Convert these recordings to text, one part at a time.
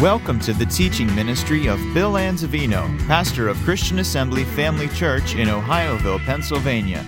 Welcome to the teaching ministry of Bill Anzavino, pastor of Christian Assembly Family Church in Ohioville, Pennsylvania.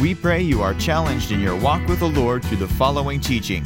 We pray you are challenged in your walk with the Lord through the following teaching.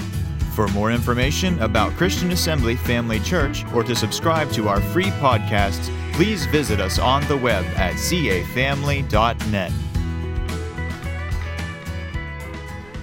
For more information about Christian Assembly Family Church or to subscribe to our free podcasts, please visit us on the web at cafamily.net.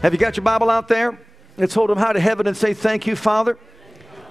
Have you got your Bible out there? Let's hold them high to heaven and say, Thank you, Father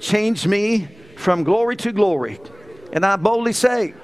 changed me from glory to glory. And I boldly say,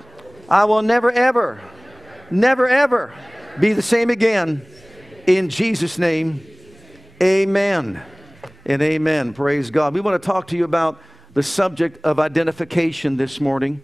I will never, ever, never, ever be the same again. In Jesus' name, amen and amen. Praise God. We want to talk to you about the subject of identification this morning.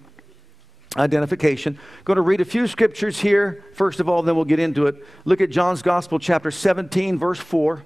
Identification. Going to read a few scriptures here, first of all, then we'll get into it. Look at John's Gospel, chapter 17, verse 4.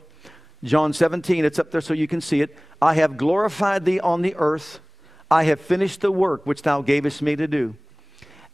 John 17, it's up there so you can see it. I have glorified thee on the earth. I have finished the work which thou gavest me to do.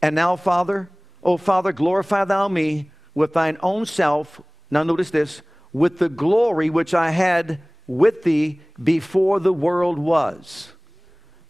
And now, Father, O Father, glorify thou me with thine own self. Now, notice this with the glory which I had with thee before the world was.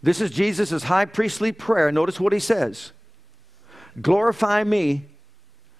This is Jesus' high priestly prayer. Notice what he says Glorify me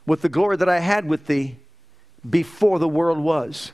with the glory that I had with thee before the world was.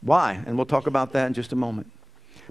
Why? And we'll talk about that in just a moment.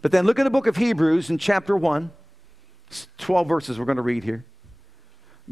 But then look at the book of Hebrews in chapter 1, 12 verses we're going to read here.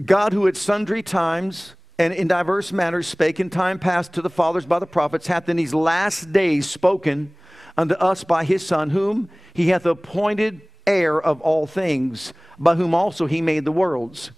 God, who at sundry times and in diverse manners spake in time past to the fathers by the prophets, hath in these last days spoken unto us by his Son, whom he hath appointed heir of all things, by whom also he made the worlds,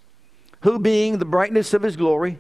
who being the brightness of his glory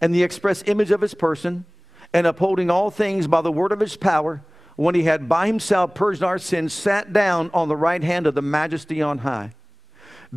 and the express image of his person, and upholding all things by the word of his power, when he had by himself purged our sins, sat down on the right hand of the majesty on high,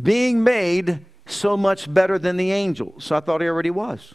being made so much better than the angels. I thought he already was.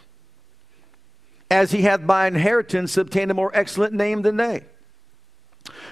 As he hath by inheritance obtained a more excellent name than they.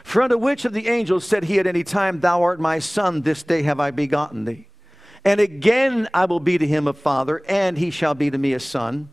For unto which of the angels said he at any time, Thou art my son, this day have I begotten thee? And again I will be to him a father, and he shall be to me a son.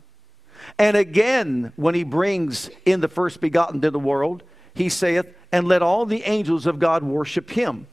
And again, when he brings in the first begotten to the world, he saith, And let all the angels of God worship him.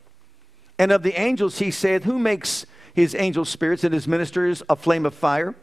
And of the angels he saith, Who makes his angel spirits and his ministers a flame of fire?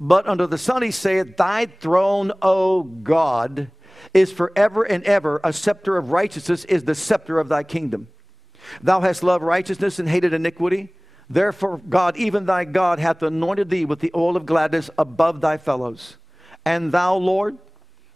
But under the Son he saith, Thy throne, O God, is forever and ever. A scepter of righteousness is the scepter of thy kingdom. Thou hast loved righteousness and hated iniquity. Therefore, God, even thy God, hath anointed thee with the oil of gladness above thy fellows. And thou, Lord,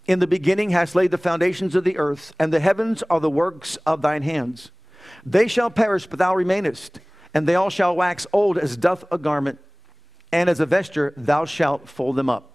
in the beginning hast laid the foundations of the earth, and the heavens are the works of thine hands. They shall perish, but thou remainest, and they all shall wax old as doth a garment, and as a vesture thou shalt fold them up.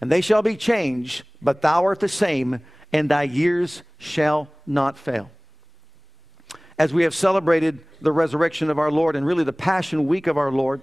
And they shall be changed, but thou art the same, and thy years shall not fail. As we have celebrated the resurrection of our Lord and really the Passion Week of our Lord,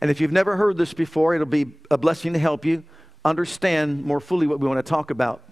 and if you've never heard this before, it'll be a blessing to help you understand more fully what we want to talk about.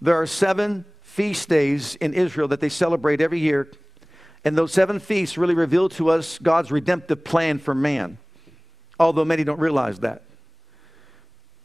There are seven feast days in Israel that they celebrate every year, and those seven feasts really reveal to us God's redemptive plan for man, although many don't realize that.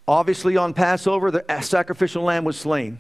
Obviously, on Passover, the sacrificial lamb was slain.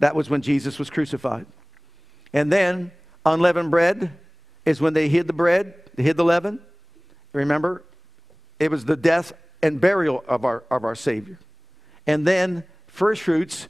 That was when Jesus was crucified. And then, unleavened bread is when they hid the bread, they hid the leaven. Remember, it was the death and burial of our, of our Savior. And then first fruits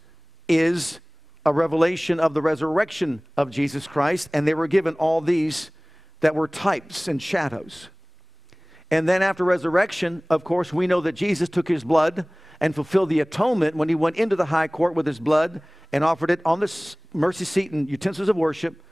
is a revelation of the resurrection of Jesus Christ, and they were given all these that were types and shadows. And then after resurrection, of course, we know that Jesus took his blood and fulfilled the atonement when he went into the high court with his blood and offered it on the mercy seat and utensils of worship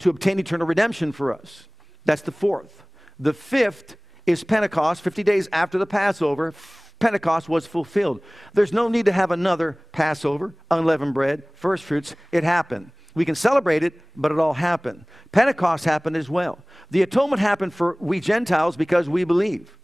to obtain eternal redemption for us. That's the fourth. The fifth is Pentecost, 50 days after the Passover. Pentecost was fulfilled. There's no need to have another Passover, unleavened bread, first fruits. It happened. We can celebrate it, but it all happened. Pentecost happened as well. The atonement happened for we Gentiles because we believe.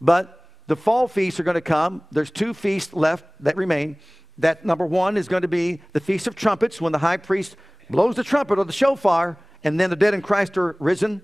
But the fall feasts are going to come. There's two feasts left that remain. That number one is going to be the Feast of Trumpets when the high priest blows the trumpet or the shofar, and then the dead in Christ are risen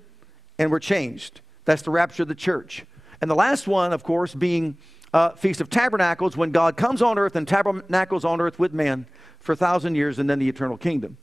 and we're changed. That's the rapture of the church. And the last one, of course, being uh, Feast of Tabernacles when God comes on earth and tabernacles on earth with man for a thousand years and then the eternal kingdom.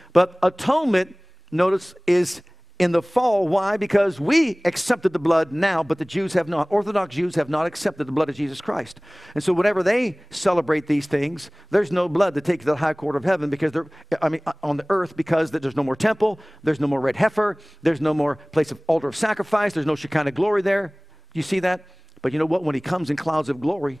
But atonement, notice, is in the fall. Why? Because we accepted the blood now, but the Jews have not. Orthodox Jews have not accepted the blood of Jesus Christ. And so whenever they celebrate these things, there's no blood to take to the high court of heaven because they're, I mean, uh, on the earth because there's no more temple, there's no more red heifer, there's no more place of altar of sacrifice, there's no Shekinah glory there. You see that? But you know what? When he comes in clouds of glory,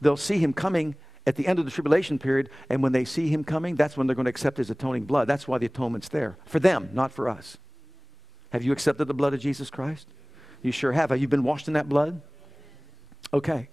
they'll see him coming at the end of the tribulation period, and when they see him coming, that's when they're going to accept his atoning blood. That's why the atonement's there. For them, not for us. Have you accepted the blood of Jesus Christ? You sure have. Have you been washed in that blood? Okay.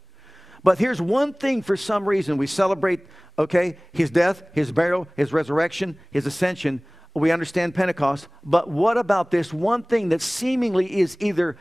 But here's one thing for some reason we celebrate, okay, his death, his burial, his resurrection, his ascension. We understand Pentecost. But what about this one thing that seemingly is either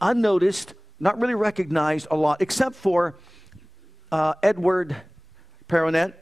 unnoticed, not really recognized a lot, except for uh, Edward Perronet?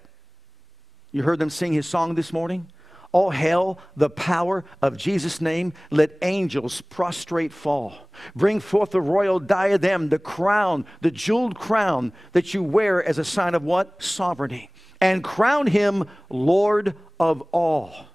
You heard them sing his song this morning? All hail the power of Jesus' name. Let angels prostrate fall. Bring forth the royal diadem, the crown, the jeweled crown that you wear as a sign of what? Sovereignty. And crown him Lord of all.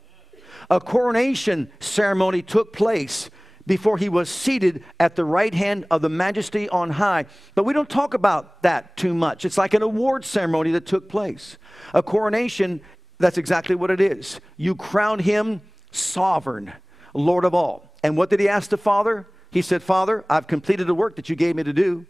A coronation ceremony took place before he was seated at the right hand of the majesty on high. But we don't talk about that too much. It's like an award ceremony that took place. A coronation that's exactly what it is. You crown him sovereign, Lord of all. And what did he ask the Father? He said, Father, I've completed the work that you gave me to do.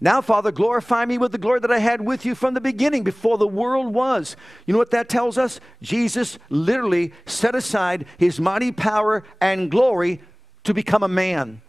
Now, Father, glorify me with the glory that I had with you from the beginning, before the world was. You know what that tells us? Jesus literally set aside his mighty power and glory to become a man.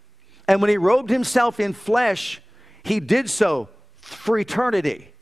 And when he robed himself in flesh, he did so for eternity.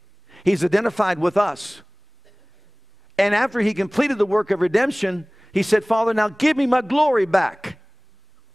He's identified with us. And after he completed the work of redemption, he said, Father, now give me my glory back.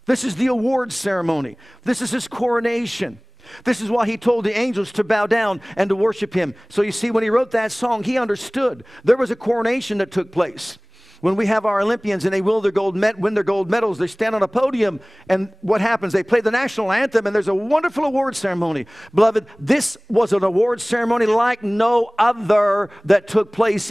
This is the award ceremony, this is his coronation. This is why he told the angels to bow down and to worship him. So you see, when he wrote that song, he understood there was a coronation that took place. When we have our Olympians and they win their gold, met, win their gold medals, they stand on a podium, and what happens? They play the national anthem, and there's a wonderful award ceremony. Beloved, this was an award ceremony like no other that took place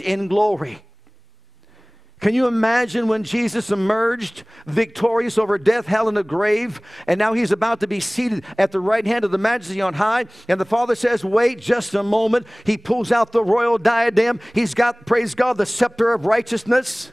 in glory. Can you imagine when Jesus emerged victorious over death, hell, and the grave, and now he's about to be seated at the right hand of the majesty on high? And the Father says, Wait just a moment. He pulls out the royal diadem. He's got, praise God, the scepter of righteousness.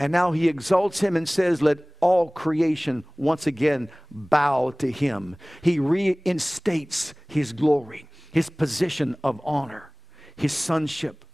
And now he exalts him and says, Let all creation once again bow to him. He reinstates his glory, his position of honor, his sonship.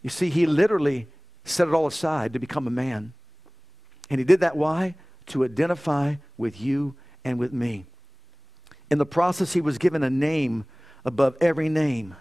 You see, he literally set it all aside to become a man. And he did that why? To identify with you and with me. In the process, he was given a name above every name.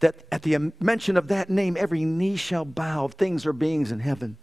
That at the mention of that name, every knee shall bow of things or beings in heaven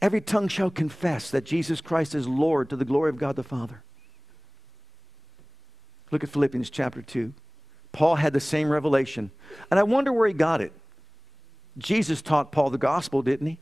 Every tongue shall confess that Jesus Christ is Lord to the glory of God the Father. Look at Philippians chapter 2. Paul had the same revelation. And I wonder where he got it. Jesus taught Paul the gospel, didn't he?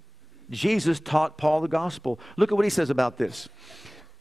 Jesus taught Paul the gospel. Look at what he says about this.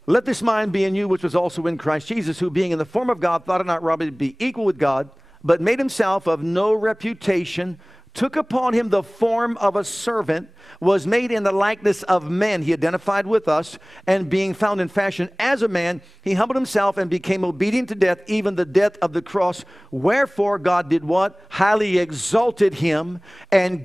Let this mind be in you, which was also in Christ Jesus, who being in the form of God thought it not robbery to be equal with God, but made himself of no reputation took upon him the form of a servant, was made in the likeness of men. He identified with us, and being found in fashion as a man, he humbled himself and became obedient to death, even the death of the cross. Wherefore God did what? Highly exalted him and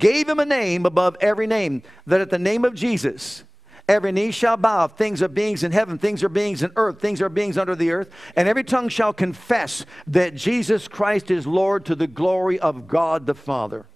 gave him a name above every name, that at the name of Jesus, Every knee shall bow. Things are beings in heaven, things are beings in earth, things are beings under the earth. And every tongue shall confess that Jesus Christ is Lord to the glory of God the Father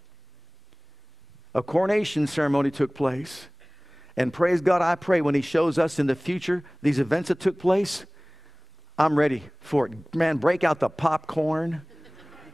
a coronation ceremony took place. And praise God, I pray when He shows us in the future these events that took place, I'm ready for it. Man, break out the popcorn.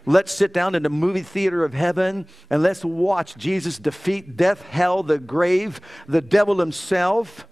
Let's sit down in the movie theater of heaven and let's watch Jesus defeat death, hell, the grave, the devil himself.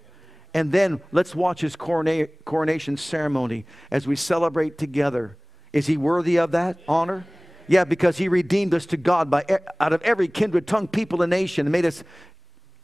And then let's watch his corona- coronation ceremony as we celebrate together. Is he worthy of that honor? Yeah, because he redeemed us to God by, out of every kindred, tongue, people, and nation and made us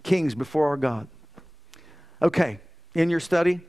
kings before our God. Okay, in your study,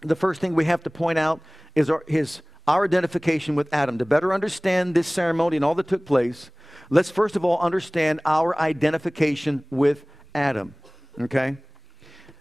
the first thing we have to point out is our, his, our identification with Adam. To better understand this ceremony and all that took place, let's first of all understand our identification with Adam. Okay?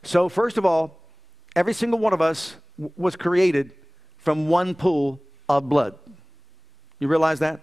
So, first of all, every single one of us was created from one pool of blood. You realize that?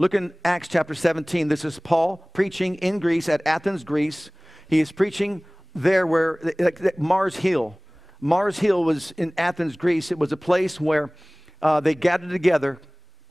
Look in Acts chapter 17. This is Paul preaching in Greece, at Athens, Greece. He is preaching there where like, Mars Hill. Mars Hill was in Athens, Greece. It was a place where uh, they gathered together,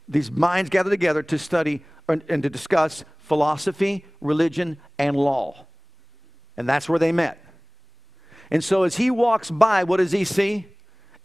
these minds gathered together to study and, and to discuss philosophy, religion, and law. And that's where they met. And so as he walks by, what does he see?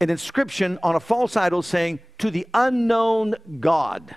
An inscription on a false idol saying, To the unknown God.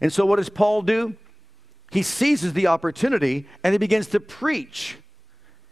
And so what does Paul do? He seizes the opportunity and he begins to preach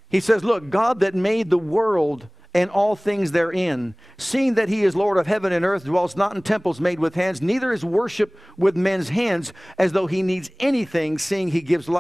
he says, Look, God that made the world and all things therein, seeing that he is Lord of heaven and earth, dwells not in temples made with hands, neither is worship with men's hands, as though he needs anything, seeing he gives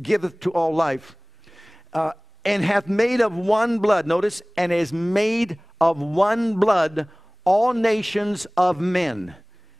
giveth to all life, uh, and hath made of one blood, notice, and is made of one blood all nations of men.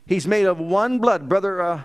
He's made of one blood, brother. Uh,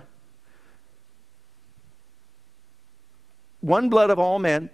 one blood of all men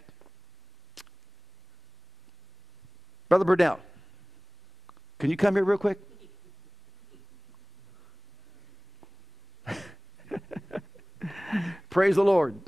Brother Burdell, can you come here real quick? Praise the Lord.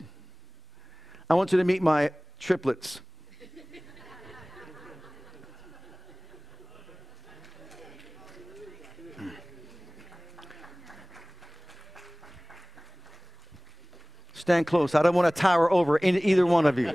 I want you to meet my triplets. Stand close. I don't want to tower over either one of you.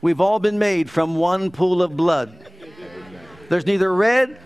We've all been made from one pool of blood. There's neither red,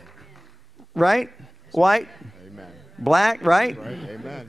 right? White, Amen. black, right? right.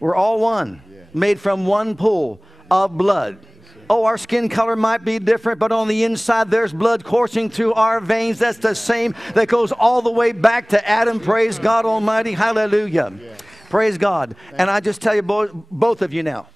We're all one, made from one pool of blood. Oh, our skin color might be different, but on the inside there's blood coursing through our veins. That's the same that goes all the way back to Adam. Praise God Almighty. Hallelujah. Praise God. And I just tell you, both of you now,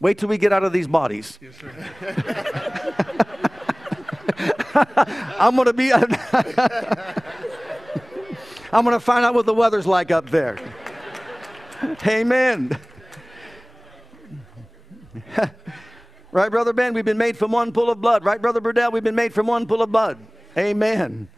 wait till we get out of these bodies. Yes, I'm going to be. I'm going to find out what the weather's like up there. Amen. right, Brother Ben? We've been made from one pool of blood. Right, Brother Burdell? We've been made from one pool of blood. Amen.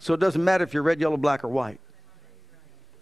So it doesn't matter if you're red, yellow, black, or white.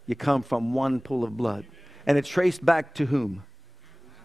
You come from one pool of blood. And it's traced back to whom?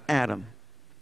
Adam.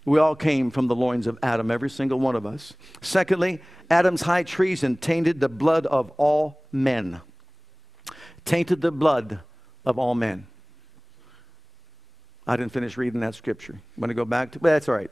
We all came from the loins of Adam, every single one of us. Secondly, Adam's high treason tainted the blood of all men. Tainted the blood of all men. I didn't finish reading that scripture. I'm going to go back to, but that's all right.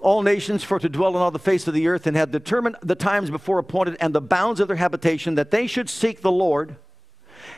All nations for to dwell on all the face of the earth and had determined the times before appointed and the bounds of their habitation that they should seek the Lord,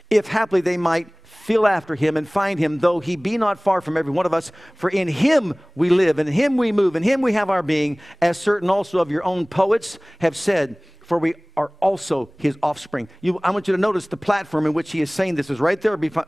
if haply they might feel after him and find him, though he be not far from every one of us. For in him we live, in him we move, in him we have our being, as certain also of your own poets have said, for we are also his offspring. You, I want you to notice the platform in which he is saying this is right there before,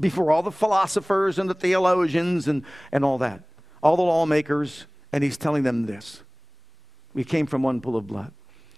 before all the philosophers and the theologians and, and all that, all the lawmakers, and he's telling them this. We came from one pool of blood.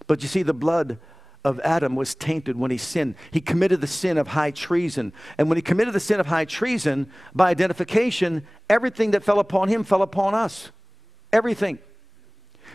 But you see, the blood of Adam was tainted when he sinned. He committed the sin of high treason. And when he committed the sin of high treason, by identification, everything that fell upon him fell upon us. Everything.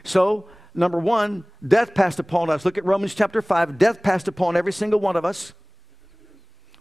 So, number one, death passed upon us. Look at Romans chapter 5. Death passed upon every single one of us.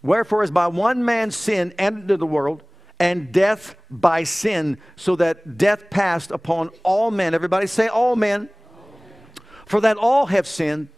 Wherefore, as by one man's sin entered into the world, and death by sin, so that death passed upon all men. Everybody say, all men. All men. For that all have sinned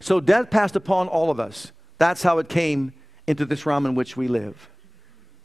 so death passed upon all of us. That's how it came into this realm in which we live.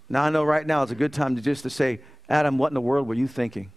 Now I know right now it's a good time to just to say, Adam, what in the world were you thinking?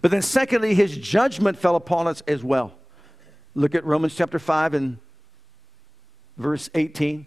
But then secondly, his judgment fell upon us as well. Look at Romans chapter 5 and verse 18.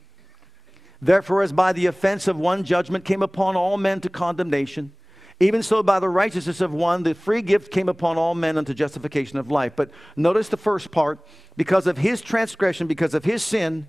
Therefore, as by the offense of one judgment came upon all men to condemnation, even so by the righteousness of one, the free gift came upon all men unto justification of life. But notice the first part because of his transgression, because of his sin,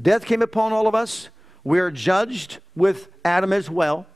death came upon all of us. We are judged with Adam as well.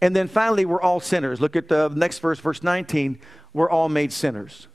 And then finally, we're all sinners. Look at the next verse, verse 19. We're all made sinners.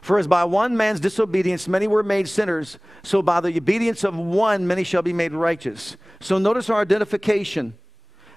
For as by one man's disobedience many were made sinners, so by the obedience of one many shall be made righteous. So notice our identification.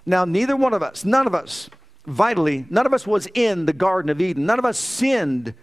Now, neither one of us, none of us, vitally, none of us was in the Garden of Eden. None of us sinned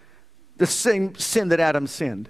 the same sin that Adam sinned.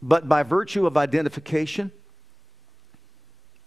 But by virtue of identification,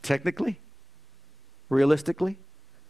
technically, realistically,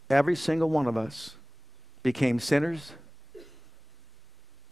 every single one of us became sinners,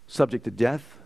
subject to death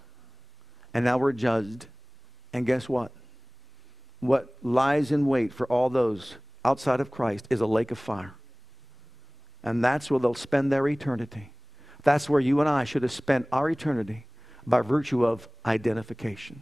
and now we're judged. And guess what? What lies in wait for all those outside of Christ is a lake of fire. And that's where they'll spend their eternity. That's where you and I should have spent our eternity by virtue of identification.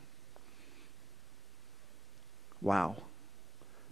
Wow.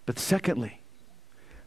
But secondly,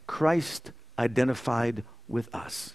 Christ identified with us,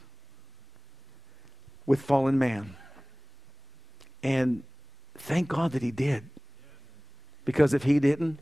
with fallen man. And Thank God that he did. Because if he didn't,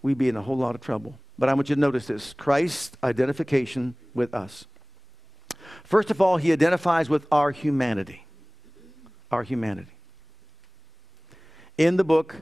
we'd be in a whole lot of trouble. But I want you to notice this Christ's identification with us. First of all, he identifies with our humanity. Our humanity. In the book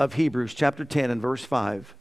of Hebrews, chapter 10 and verse 5,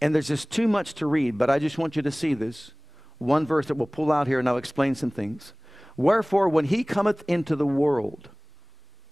and there's just too much to read, but I just want you to see this. One verse that we'll pull out here and I'll explain some things. Wherefore, when he cometh into the world,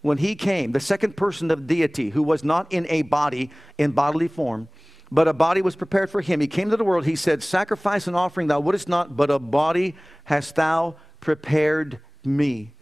when he came, the second person of deity, who was not in a body, in bodily form, but a body was prepared for him. He came to the world. He said, Sacrifice and offering thou wouldest not, but a body hast thou prepared me.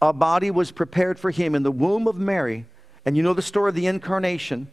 A body was prepared for him in the womb of Mary. And you know the story of the incarnation.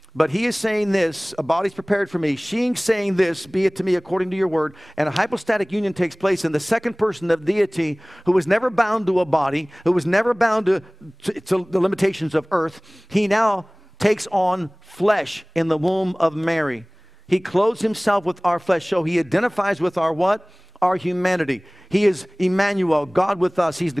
But he is saying this, a body's prepared for me. She's saying this, be it to me according to your word. And a hypostatic union takes place in the second person of deity who was never bound to a body, who was never bound to, to, to the limitations of earth. He now takes on flesh in the womb of Mary. He clothes himself with our flesh, so he identifies with our what? Our humanity. He is Emmanuel, God with us. He's the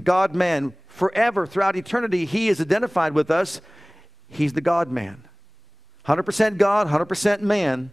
God man. Forever, throughout eternity, he is identified with us. He's the God man. 100% God, 100% man,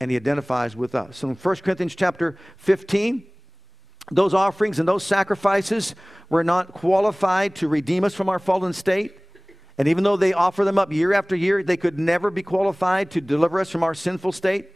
and he identifies with us. So in 1 Corinthians chapter 15, those offerings and those sacrifices were not qualified to redeem us from our fallen state. And even though they offer them up year after year, they could never be qualified to deliver us from our sinful state.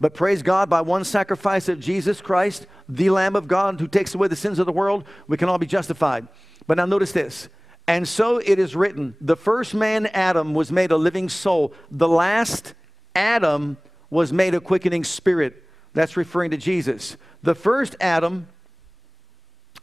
But praise God, by one sacrifice of Jesus Christ, the Lamb of God who takes away the sins of the world, we can all be justified. But now notice this and so it is written the first man, Adam, was made a living soul. The last Adam was made a quickening spirit. That's referring to Jesus. The first Adam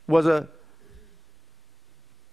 was a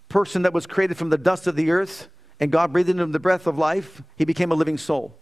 person that was created from the dust of the earth, and God breathed into him the breath of life. He became a living soul.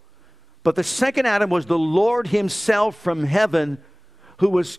But the second Adam was the Lord Himself from heaven who was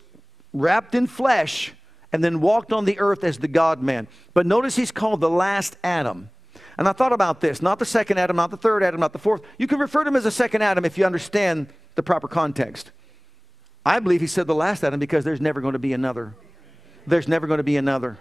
wrapped in flesh and then walked on the earth as the God man. But notice he's called the last Adam. And I thought about this not the second Adam, not the third Adam, not the fourth. You can refer to him as a second Adam if you understand the proper context. I believe he said the last Adam because there's never going to be another. There's never going to be another.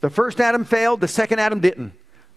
The first Adam failed, the second Adam didn't.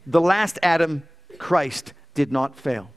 The last Adam, Christ, did not fail.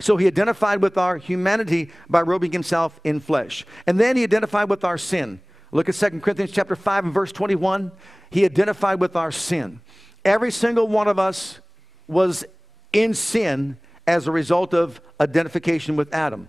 So he identified with our humanity by robing himself in flesh. And then he identified with our sin. Look at 2 Corinthians chapter 5 and verse 21. He identified with our sin. Every single one of us was in sin as a result of identification with Adam.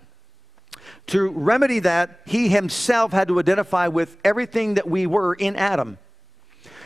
To remedy that, he himself had to identify with everything that we were in Adam.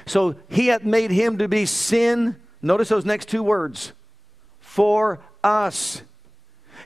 So he had made him to be sin. Notice those next two words for us.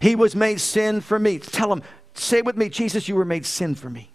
He was made sin for me. Tell him, say with me, Jesus, you were made sin for me.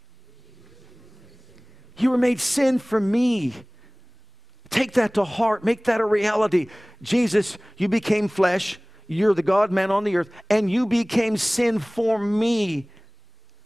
You were made sin for me. Take that to heart. Make that a reality. Jesus, you became flesh. You're the God man on the earth, and you became sin for me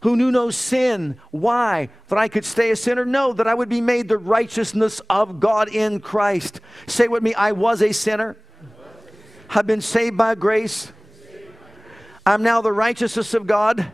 who knew no sin. Why? That I could stay a sinner? No, that I would be made the righteousness of God in Christ. Say with me, I was a sinner. I've been saved by grace. I'm now the righteousness of God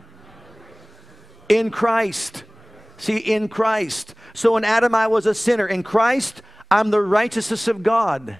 In Christ. See, in Christ. So in Adam, I was a sinner. In Christ, I'm the righteousness of God.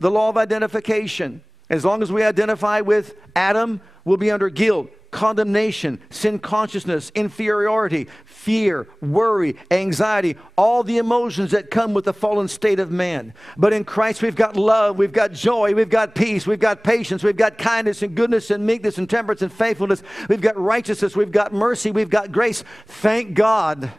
The law of identification. As long as we identify with Adam, we'll be under guilt, condemnation, sin consciousness, inferiority, fear, worry, anxiety, all the emotions that come with the fallen state of man. But in Christ, we've got love, we've got joy, we've got peace, we've got patience, we've got kindness and goodness and meekness and temperance and faithfulness, we've got righteousness, we've got mercy, we've got grace. Thank God. Thank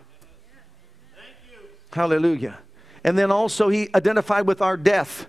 Hallelujah. And then also, he identified with our death.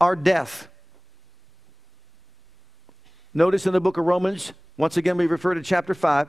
Our death. Notice in the book of Romans, once again, we refer to chapter 5.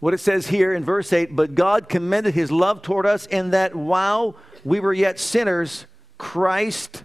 What it says here in verse 8, but God commended his love toward us in that while we were yet sinners, Christ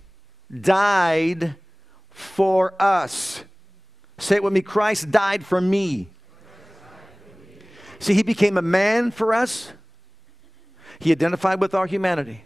died for us. Say it with me Christ died for me. See, he became a man for us. He identified with our humanity.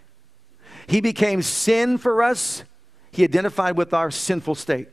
He became sin for us. He identified with our sinful state.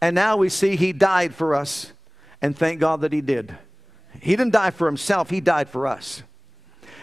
And now we see he died for us, and thank God that he did. He didn't die for himself, he died for us.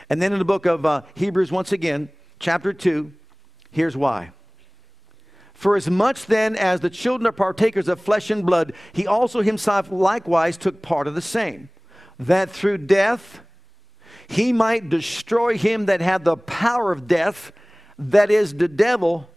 And then in the book of uh, Hebrews, once again, chapter 2, here's why. For as much then as the children are partakers of flesh and blood, he also himself likewise took part of the same, that through death he might destroy him that had the power of death, that is, the devil,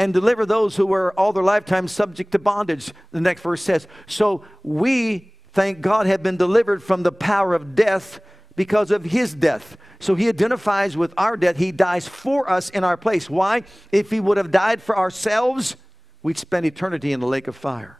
and deliver those who were all their lifetime subject to bondage. The next verse says, So we, thank God, have been delivered from the power of death because of his death. So he identifies with our death. He dies for us in our place. Why? If he would have died for ourselves, we'd spend eternity in the lake of fire.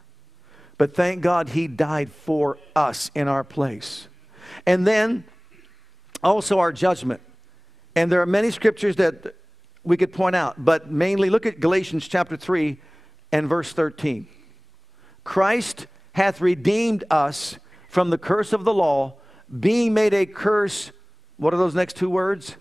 But thank God he died for us in our place. And then also our judgment. And there are many scriptures that we could point out, but mainly look at Galatians chapter 3 and verse 13. Christ hath redeemed us from the curse of the law, being made a curse. What are those next two words?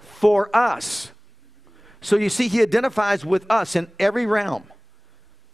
For us. So you see, he identifies with us in every realm.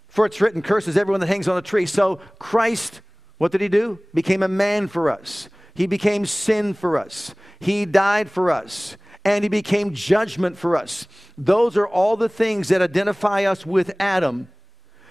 For it's written, curses everyone that hangs on a tree. So Christ, what did he do? Became a man for us. He became sin for us. He died for us and he became judgment for us. Those are all the things that identify us with Adam.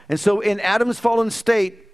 And so in Adam's fallen state,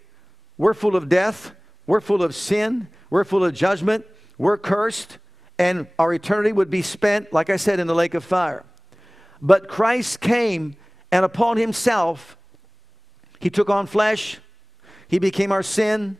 we're full of death, we're full of sin, we're full of judgment, we're cursed, and our eternity would be spent, like I said, in the lake of fire. But Christ came, and upon himself, he took on flesh, he became our sin.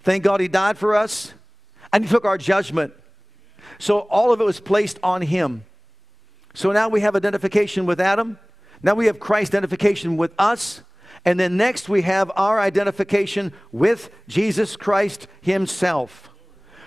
Thank God he died for us, and he took our judgment. So all of it was placed on him. So now we have identification with Adam. Now we have Christ identification with us. And then next we have our identification with Jesus Christ himself.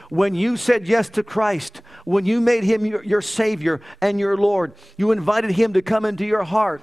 When you said yes to Christ, when you made him your, your Savior and your Lord, you invited him to come into your heart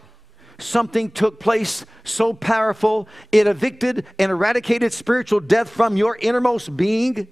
something took place so powerful, it evicted and eradicated spiritual death from your innermost being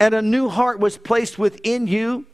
and a new heart was placed within you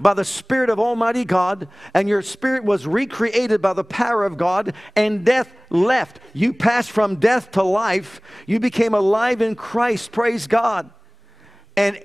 by the Spirit of Almighty God, and your spirit was recreated by the power of God, and death left. You passed from death to life. You became alive in Christ. Praise God. And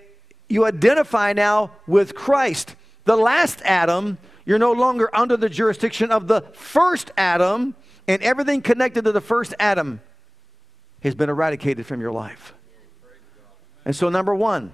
you identify now with Christ. The last Adam, you're no longer under the jurisdiction of the first Adam, and everything connected to the first Adam has been eradicated from your life. And so, number one,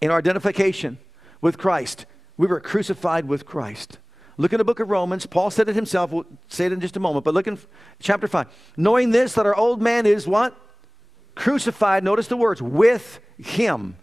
in our identification with Christ. We were crucified with Christ. Look in the book of Romans. Paul said it himself. We'll say it in just a moment. But look in chapter 5. Knowing this, that our old man is what? Crucified, notice the words, with him.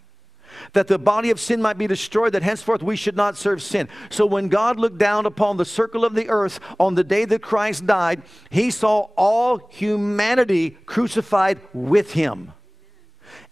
That the body of sin might be destroyed, that henceforth we should not serve sin. So when God looked down upon the circle of the earth on the day that Christ died, he saw all humanity crucified with him.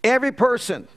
Every person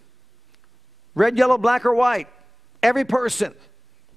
red, yellow, black, or white. Every person.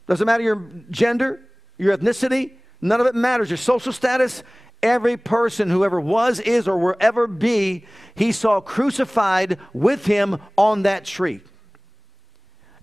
Doesn't matter your gender, your ethnicity, none of it matters. Your social status, every person, whoever was, is, or will ever be, he saw crucified with him on that tree.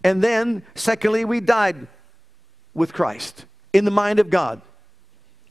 And then, secondly, we died with Christ in the mind of God.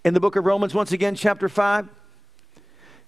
In the book of Romans, once again, chapter 5.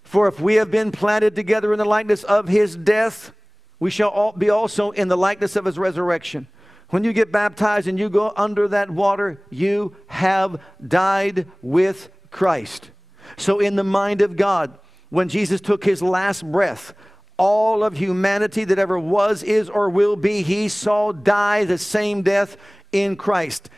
For if we have been planted together in the likeness of his death, we shall all be also in the likeness of his resurrection. When you get baptized and you go under that water, you have died with Christ. So, in the mind of God, when Jesus took his last breath, all of humanity that ever was, is, or will be, he saw die the same death in Christ.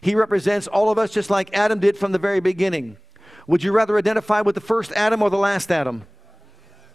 He represents all of us just like Adam did from the very beginning. Would you rather identify with the first Adam or the last Adam?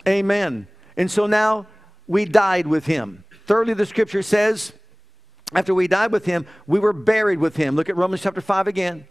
Amen. And so now we died with him. Thirdly, the scripture says, after we died with him, we were buried with him. Look at Romans chapter 5 again.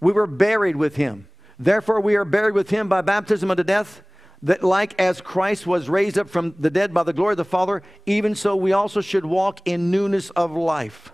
We were buried with him. Therefore, we are buried with him by baptism unto death, that like as Christ was raised up from the dead by the glory of the Father, even so we also should walk in newness of life.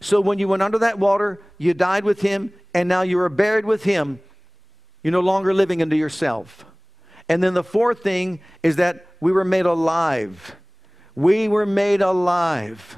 So when you went under that water, you died with him, and now you are buried with him. You're no longer living unto yourself. And then the fourth thing is that we were made alive. We were made alive.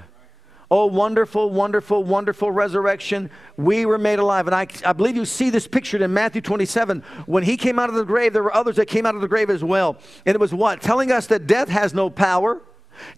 Oh, wonderful, wonderful, wonderful resurrection. We were made alive. And I, I believe you see this pictured in Matthew 27. When he came out of the grave, there were others that came out of the grave as well. And it was what? Telling us that death has no power,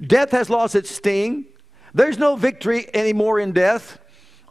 death has lost its sting, there's no victory anymore in death.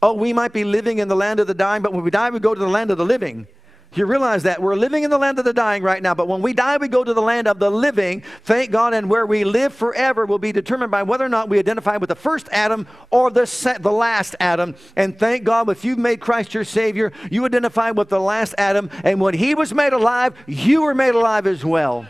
Oh, we might be living in the land of the dying, but when we die, we go to the land of the living. You realize that we're living in the land of the dying right now, but when we die, we go to the land of the living. Thank God, and where we live forever will be determined by whether or not we identify with the first Adam or the, the last Adam. And thank God, if you've made Christ your Savior, you identify with the last Adam, and when he was made alive, you were made alive as well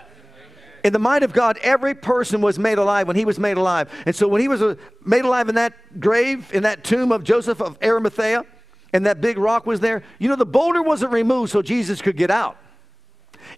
in the mind of God, every person was made alive when he was made alive. And so when he was uh, made alive in that grave, in that tomb of Joseph of Arimathea, and that big rock was there, you know, the boulder wasn't removed so Jesus could get out.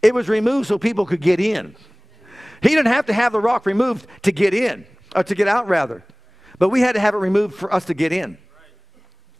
It was removed so people could get in. He didn't have to have the rock removed to get in, or to get out rather. But we had to have it removed for us to get in.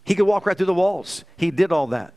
He could walk right through the walls. He did all that.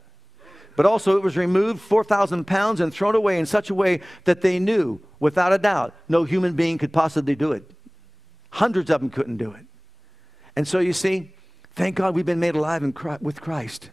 But also, it was removed 4,000 pounds and thrown away in such a way that they knew, without a doubt, no human being could possibly do it. Hundreds of them couldn't do it. And so, you see, thank God we've been made alive in Christ, with Christ.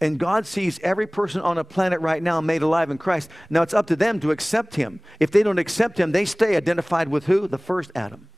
And God sees every person on a planet right now made alive in Christ. Now, it's up to them to accept Him. If they don't accept Him, they stay identified with who? The first Adam.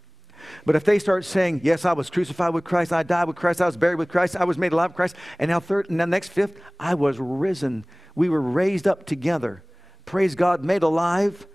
But if they start saying, Yes, I was crucified with Christ, I died with Christ, I was buried with Christ, I was made alive with Christ, and now third and the next fifth, I was risen. We were raised up together. Praise God, made alive.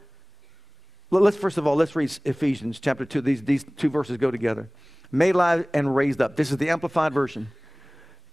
Let's first of all, let's read Ephesians chapter 2. These, these two verses go together. Made alive and raised up. This is the amplified version.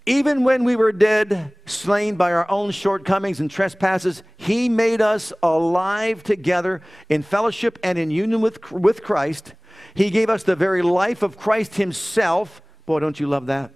Even when we were dead, slain by our own shortcomings and trespasses, He made us alive together in fellowship and in union with, with Christ. He gave us the very life of Christ Himself. Boy, don't you love that?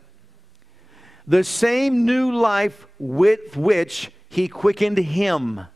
The same new life with which He quickened Him.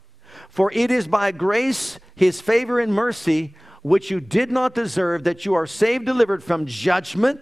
For it is by grace, His favor and mercy, which you did not deserve, that you are saved, delivered from judgment,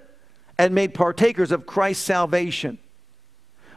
and made partakers of Christ's salvation.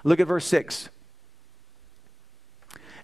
Look at verse 6.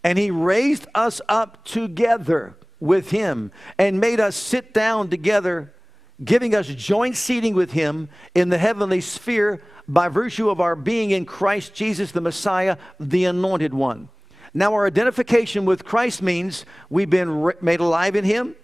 And he raised us up together with him and made us sit down together giving us joint seating with him in the heavenly sphere by virtue of our being in Christ Jesus, the Messiah, the anointed one. Now, our identification with Christ means we've been made alive in him,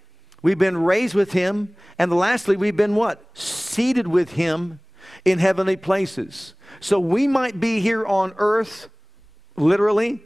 we've been raised with him, and lastly, we've been what? Seated with him in heavenly places. So we might be here on earth, literally,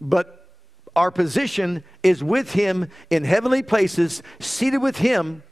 but our position is with him in heavenly places, seated with him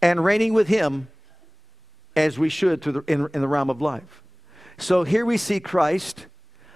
and reigning with him as we should the, in, in the realm of life. So here we see Christ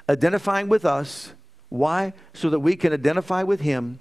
identifying with us. Why? So that we can identify with him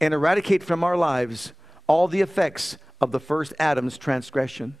and eradicate from our lives all the effects of the first Adam's transgression.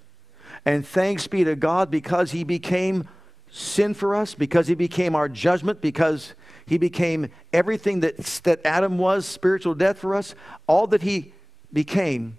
And thanks be to God because he became sin for us, because he became our judgment, because he became everything that, that Adam was, spiritual death for us, all that he became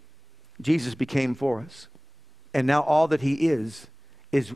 Jesus became for us. And now all that he is, is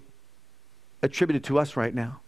attributed to us right now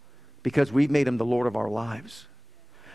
because we've made him the Lord of our lives.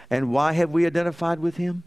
And why have we identified with him?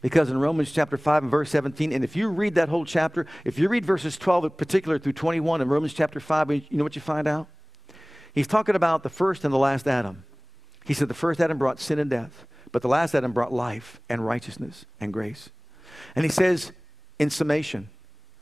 Because in Romans chapter 5 and verse 17, and if you read that whole chapter, if you read verses 12 in particular through 21 in Romans chapter 5, you know what you find out? He's talking about the first and the last Adam. He said the first Adam brought sin and death, but the last Adam brought life and righteousness and grace. And he says, in summation,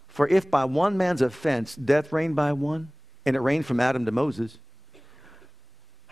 For if by one man's offense death reigned by one, and it reigned from Adam to Moses,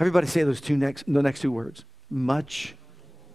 everybody say those two next, the next two words. Much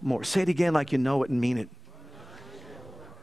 more. Say it again like you know it and mean it.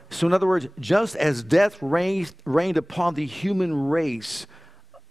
So, in other words, just as death reigned, reigned upon the human race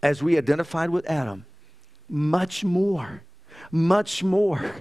as we identified with Adam, much more, much more,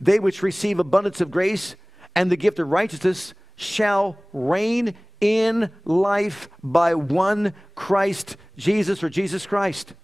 they which receive abundance of grace and the gift of righteousness shall reign in life by one Christ Jesus or Jesus Christ.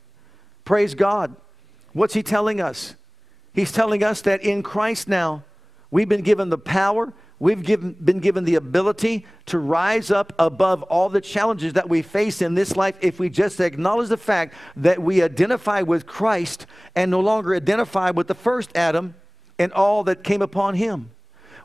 Praise God. What's he telling us? He's telling us that in Christ now, we've been given the power, we've given, been given the ability to rise up above all the challenges that we face in this life if we just acknowledge the fact that we identify with Christ and no longer identify with the first Adam and all that came upon him.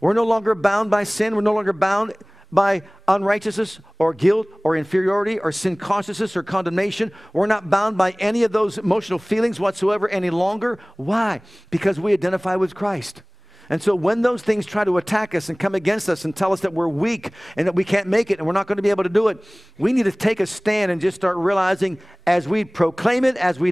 We're no longer bound by sin. We're no longer bound by unrighteousness or guilt or inferiority or sin consciousness or condemnation. We're not bound by any of those emotional feelings whatsoever any longer. Why? Because we identify with Christ. And so when those things try to attack us and come against us and tell us that we're weak and that we can't make it and we're not going to be able to do it, we need to take a stand and just start realizing as we proclaim it, as we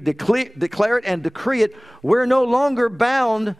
declare, declare it and decree it, we're no longer bound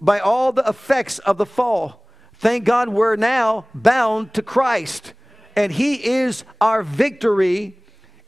by all the effects of the fall. Thank God we're now bound to Christ. And He is our victory.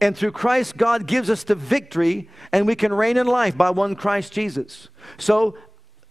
And through Christ, God gives us the victory, and we can reign in life by one Christ Jesus. So,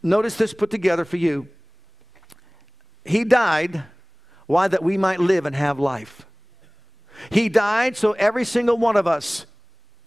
notice this put together for you. He died, why? That we might live and have life. He died so every single one of us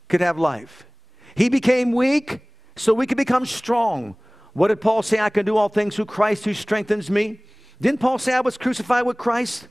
could have life. He became weak so we could become strong. What did Paul say? I can do all things through Christ who strengthens me. Didn't Paul say I was crucified with Christ?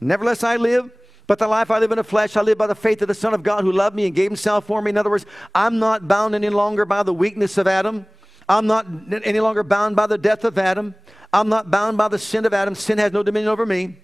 Nevertheless, I live, but the life I live in the flesh, I live by the faith of the Son of God who loved me and gave himself for me. In other words, I'm not bound any longer by the weakness of Adam. I'm not any longer bound by the death of Adam. I'm not bound by the sin of Adam. Sin has no dominion over me.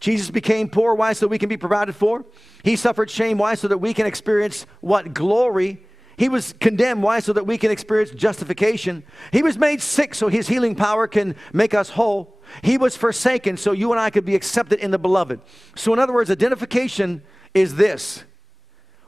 Jesus became poor. Why? So we can be provided for. He suffered shame. Why? So that we can experience what? Glory. He was condemned. Why? So that we can experience justification. He was made sick so his healing power can make us whole. He was forsaken so you and I could be accepted in the beloved. So, in other words, identification is this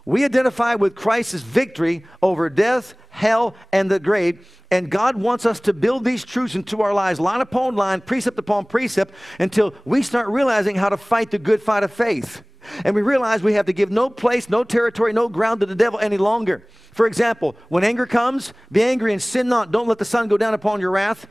we identify with Christ's victory over death, hell, and the grave. And God wants us to build these truths into our lives, line upon line, precept upon precept, until we start realizing how to fight the good fight of faith. And we realize we have to give no place, no territory, no ground to the devil any longer. For example, when anger comes, be angry and sin not. Don't let the sun go down upon your wrath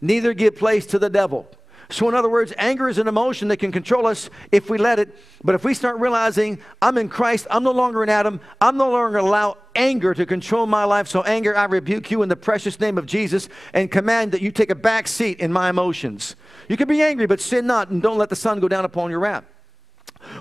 neither give place to the devil. So, in other words, anger is an emotion that can control us if we let it. But if we start realizing I'm in Christ, I'm no longer in Adam, I'm no longer allow anger to control my life. So, anger, I rebuke you in the precious name of Jesus and command that you take a back seat in my emotions. You can be angry, but sin not, and don't let the sun go down upon your wrath.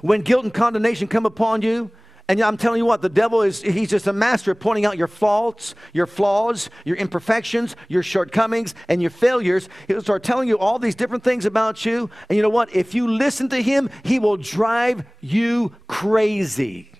When guilt and condemnation come upon you, and I'm telling you what, the devil is, he's just a master of pointing out your faults, your flaws, your imperfections, your shortcomings, and your failures. He'll start telling you all these different things about you. And you know what? If you listen to him, he will drive you crazy.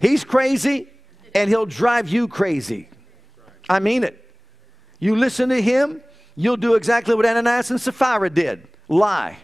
He's crazy, and he'll drive you crazy. I mean it. You listen to him, you'll do exactly what Ananias and Sapphira did lie.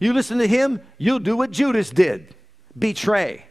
You listen to him, you'll do what Judas did betray.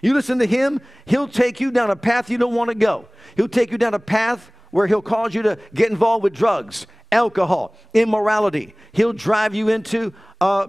You listen to him, he'll take you down a path you don't want to go. He'll take you down a path where he'll cause you to get involved with drugs, alcohol, immorality. He'll drive you into uh,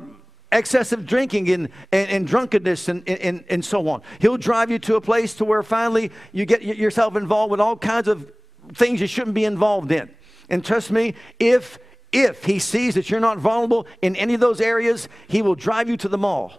excessive drinking and, and, and drunkenness and, and, and so on. He'll drive you to a place to where finally you get yourself involved with all kinds of things you shouldn't be involved in. And trust me, if if he sees that you're not vulnerable in any of those areas, he will drive you to the mall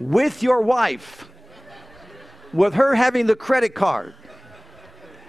with your wife, with her having the credit card,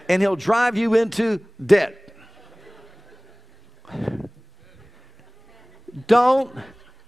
and he'll drive you into debt. Don't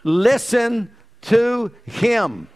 listen to him.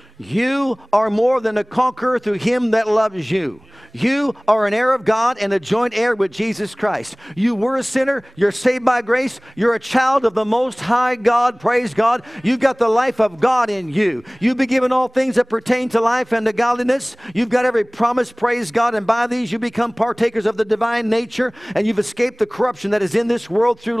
You are more than a conqueror through him that loves you. You are an heir of God and a joint heir with Jesus Christ. You were a sinner. You're saved by grace. You're a child of the Most High God. Praise God. You've got the life of God in you. You've been given all things that pertain to life and to godliness. You've got every promise. Praise God. And by these you become partakers of the divine nature and you've escaped the corruption that is in this world through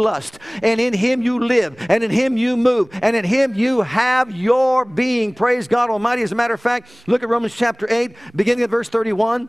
lust. And in Him you live and in Him you move and in Him you have your being. Praise God Almighty. As a matter of fact, look at Romans chapter 8, beginning at verse 31.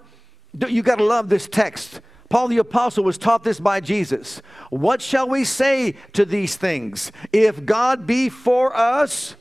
You got to love this text. Paul the Apostle was taught this by Jesus. What shall we say to these things? If God be for us,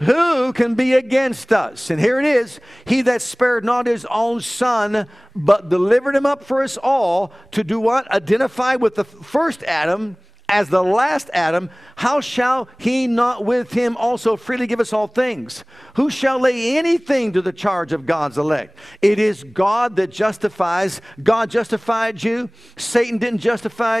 who can be against us? And here it is He that spared not his own son, but delivered him up for us all to do what? Identify with the first Adam as the last Adam, how shall he not with him also freely give us all things? Who shall lay anything to the charge of God's elect? It is God that justifies. God justified you. Satan didn't justify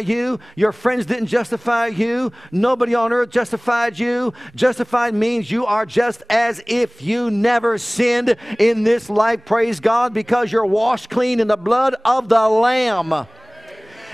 you. Your friends didn't justify you. Nobody on earth justified you. Justified means you are just as if you never sinned in this life. Praise God, because you're washed clean in the blood of the Lamb.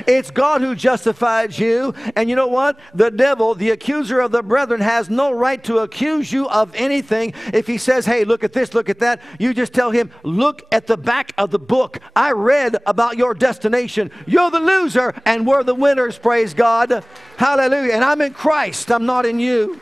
It's God who justifies you. And you know what? The devil, the accuser of the brethren, has no right to accuse you of anything. If he says, hey, look at this, look at that, you just tell him, look at the back of the book. I read about your destination. You're the loser, and we're the winners, praise God. Hallelujah. And I'm in Christ, I'm not in you.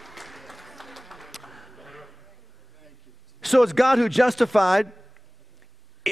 So it's God who justified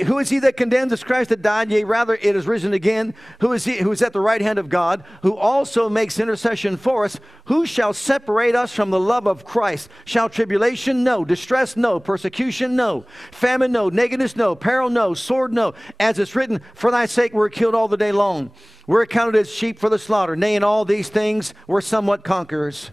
who is he that condemns? It's Christ that died, yea, rather it is risen again. Who is he who is at the right hand of God, who also makes intercession for us? Who shall separate us from the love of Christ? Shall tribulation? No. Distress? No. Persecution? No. Famine? No. Nakedness? No. Peril? No. Sword? No. As it's written, For thy sake we're killed all the day long. We're accounted as sheep for the slaughter. Nay, in all these things we're somewhat conquerors.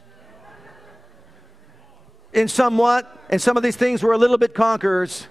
In somewhat, in some of these things we're a little bit conquerors.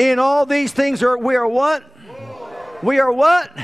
In all these things are we are what? We are what?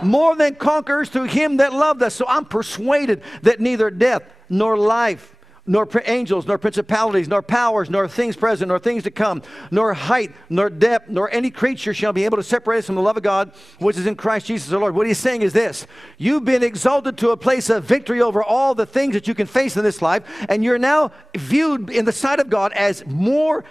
More than conquerors through him that loved us. So I'm persuaded that neither death nor life nor angels, nor principalities, nor powers, nor things present, nor things to come, nor height, nor depth, nor any creature shall be able to separate us from the love of God, which is in Christ Jesus our Lord. What he's saying is this You've been exalted to a place of victory over all the things that you can face in this life, and you're now viewed in the sight of God as more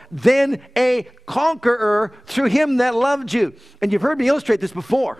than a conqueror through him that loved you. And you've heard me illustrate this before.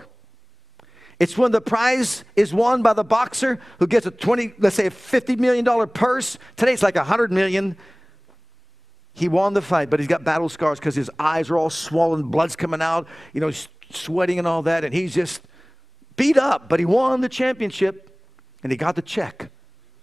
It's when the prize is won by the boxer who gets a 20, let's say a $50 million purse. Today it's like 100 million. He won the fight, but he's got battle scars because his eyes are all swollen, blood's coming out, you know, sweating and all that, and he's just beat up, but he won the championship and he got the check.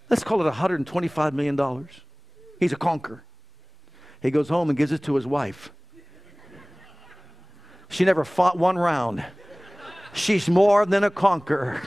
Let's call it $125 million. He's a conqueror. He goes home and gives it to his wife. She never fought one round. She's more than a conqueror.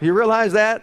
You realize that?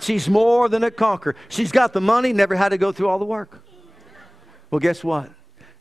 She's more than a conqueror. She's got the money, never had to go through all the work. Well, guess what?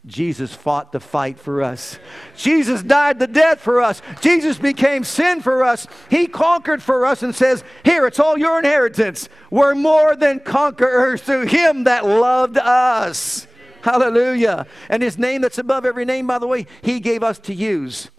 Jesus fought the fight for us. Jesus died the death for us. Jesus became sin for us. He conquered for us and says, Here, it's all your inheritance. We're more than conquerors through Him that loved us. Hallelujah. And His name that's above every name, by the way, He gave us to use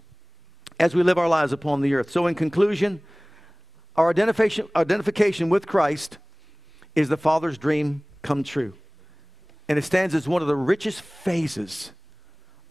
as we live our lives upon the earth. So, in conclusion, our identification, identification with Christ is the Father's dream come true. And it stands as one of the richest phases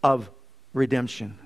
of redemption.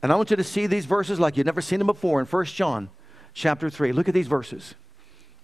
And I want you to see these verses like you've never seen them before in 1 John chapter 3. Look at these verses.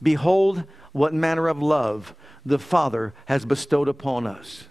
Behold, what manner of love the Father has bestowed upon us,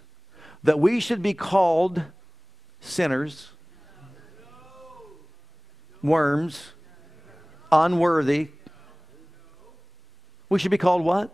that we should be called sinners worms, unworthy. We should be called what?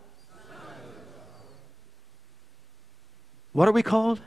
What are we called?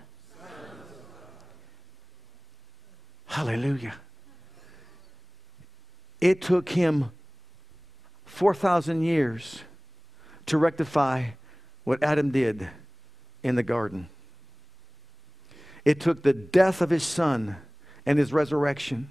Hallelujah. It took him 4,000 years to rectify what Adam did in the garden. It took the death of his son and his resurrection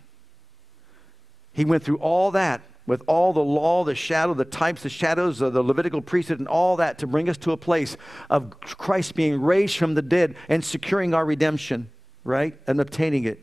he went through all that with all the law, the shadow, the types, the shadows of the Levitical priesthood, and all that to bring us to a place of Christ being raised from the dead and securing our redemption, right? And obtaining it.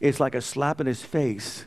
It's like a slap in his face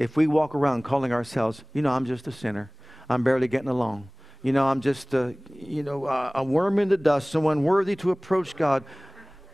if we walk around calling ourselves, you know, I'm just a sinner. I'm barely getting along. You know, I'm just, a, you know, a worm in the dust, someone worthy to approach God.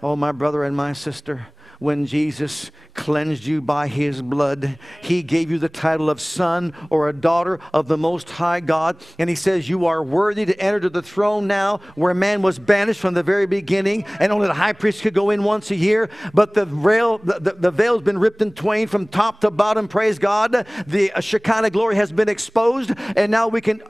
Oh, my brother and my sister, when Jesus cleansed you by his blood. He gave you the title of son or a daughter of the Most High God. And he says, You are worthy to enter to the throne now, where man was banished from the very beginning, and only the high priest could go in once a year. But the veil, the, the, the veil's been ripped in twain from top to bottom. Praise God. The uh, Shekinah glory has been exposed, and now we can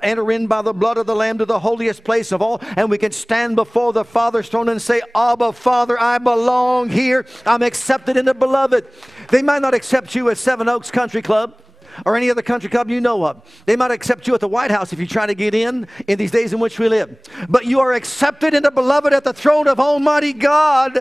enter in by the blood of the Lamb to the holiest place of all, and we can stand before the Father's throne and say, Abba, Father, I belong here. I'm accepted in the beloved. They might not accept you at Seven Oaks Country Club or any other country club you know of. They might accept you at the White House if you try to get in in these days in which we live. But you are accepted in the beloved at the throne of Almighty God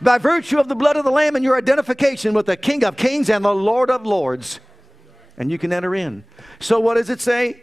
by virtue of the blood of the Lamb and your identification with the King of Kings and the Lord of Lords. And you can enter in. So, what does it say?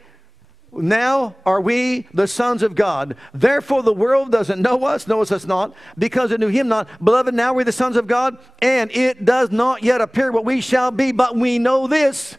Now are we the sons of God. Therefore, the world doesn't know us, knows us not, because it knew him not. Beloved, now we're the sons of God, and it does not yet appear what we shall be, but we know this.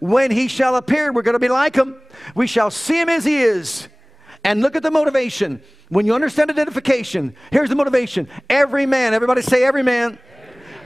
When he shall appear, we're going to be like him. We shall see him as he is. And look at the motivation. When you understand identification, here's the motivation. Every man, everybody say, every man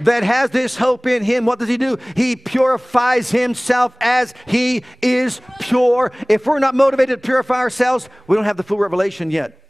that has this hope in him, what does he do? He purifies himself as he is pure. If we're not motivated to purify ourselves, we don't have the full revelation yet.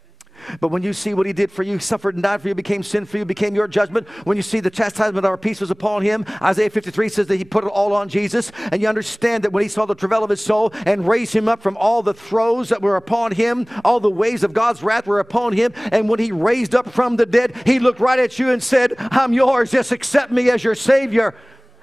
But when you see what he did for you, he suffered and died for you, became sin for you, became your judgment, when you see the chastisement of our peace was upon him, Isaiah 53 says that he put it all on Jesus, and you understand that when he saw the travail of his soul and raised him up from all the throes that were upon him, all the waves of God's wrath were upon him, and when he raised up from the dead, he looked right at you and said, I'm yours, just accept me as your Savior,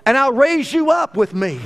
and I'll raise you up with me.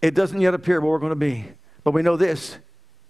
It doesn't yet appear what we're going to be. But we know this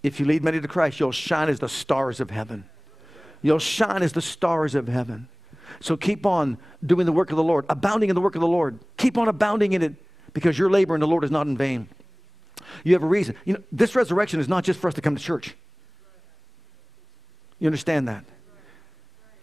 if you lead many to Christ, you'll shine as the stars of heaven. You'll shine as the stars of heaven. So keep on doing the work of the Lord, abounding in the work of the Lord. Keep on abounding in it because your labor in the Lord is not in vain. You have a reason. You know, this resurrection is not just for us to come to church. You understand that?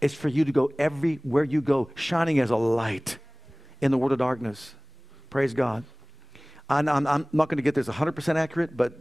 It's for you to go everywhere you go, shining as a light in the world of darkness. Praise God. I'm, I'm, I'm not going to get this 100% accurate, but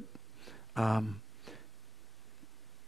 um,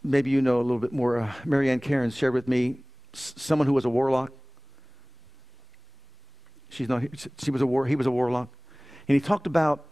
maybe you know a little bit more. Uh, Marianne Karen shared with me someone who was a warlock. She's not. She was a war. He was a warlock, and he talked about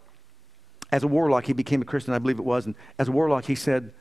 as a warlock he became a Christian. I believe it was, and as a warlock he said.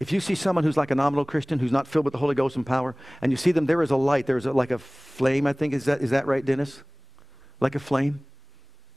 If you see someone who's like a nominal Christian, who's not filled with the Holy Ghost and power, and you see them, there is a light, there is a, like a flame, I think. Is that, is that right, Dennis? Like a flame?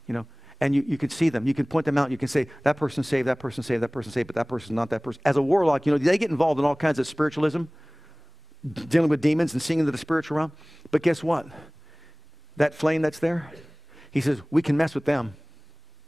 You know, and you, you can see them. You can point them out. You can say, that person saved, that person saved, that person saved, but that person's not that person. As a warlock, you know, they get involved in all kinds of spiritualism, dealing with demons and seeing into the spiritual realm. But guess what? That flame that's there, he says, we can mess with them.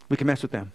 We can mess with them.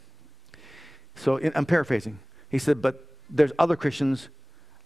So in, I'm paraphrasing. He said, but there's other Christians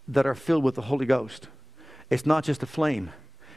that are filled with the Holy Ghost. It's not just a flame.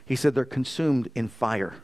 He said they're consumed in fire.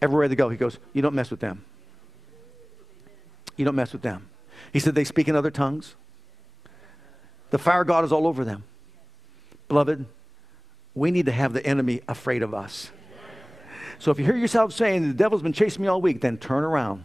Everywhere they go, he goes, you don't mess with them. You don't mess with them. He said they speak in other tongues. The fire of God is all over them. Beloved, we need to have the enemy afraid of us. So if you hear yourself saying, the devil's been chasing me all week, then turn around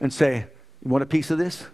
and say, You want a piece of this?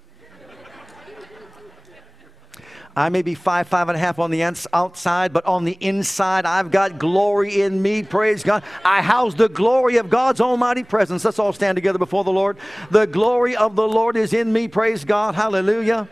I may be five, five and a half on the outside, but on the inside, I've got glory in me. Praise God. I house the glory of God's almighty presence. Let's all stand together before the Lord. The glory of the Lord is in me. Praise God. Hallelujah.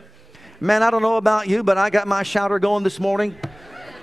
Man, I don't know about you, but I got my shouter going this morning.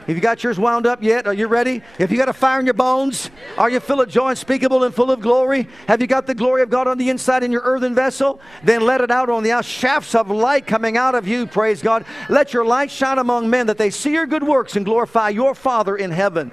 Have you got yours wound up yet? Are you ready? If you got a fire in your bones, are you full of joy unspeakable and full of glory? Have you got the glory of God on the inside in your earthen vessel? Then let it out on the out. Shafts of light coming out of you, praise God. Let your light shine among men that they see your good works and glorify your Father in heaven.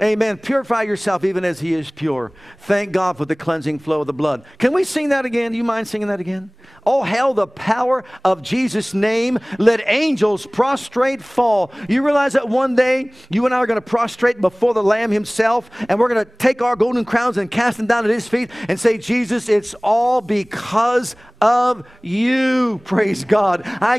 Amen. Purify yourself even as he is pure. Thank God for the cleansing flow of the blood. Can we sing that again? Do you mind singing that again? Oh, hail the power of Jesus' name. Let angels prostrate fall. You realize that one day you and I are going to prostrate before the Lamb himself, and we're going to take our golden crowns and cast them down at his feet and say, Jesus, it's all because of you. Praise God. I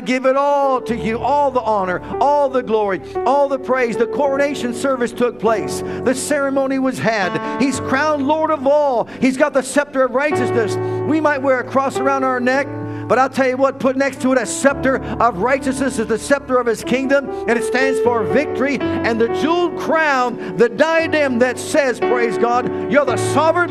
give it all to you, all the honor, all the glory, all the praise. The coronation service took place, the ceremony was had. He's crowned Lord of all. He's got the scepter of righteousness. We might wear a cross around our neck. But I'll tell you what, put next to it a scepter of righteousness is the scepter of his kingdom, and it stands for victory. And the jeweled crown, the diadem that says, Praise God, you're the sovereign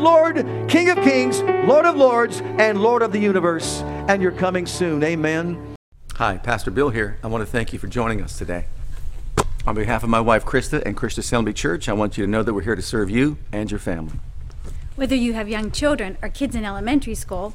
Lord, King of kings, Lord of lords, and Lord of the universe. And you're coming soon. Amen. Hi, Pastor Bill here. I want to thank you for joining us today. On behalf of my wife Krista and Christian Assembly Church, I want you to know that we're here to serve you and your family. Whether you have young children or kids in elementary school,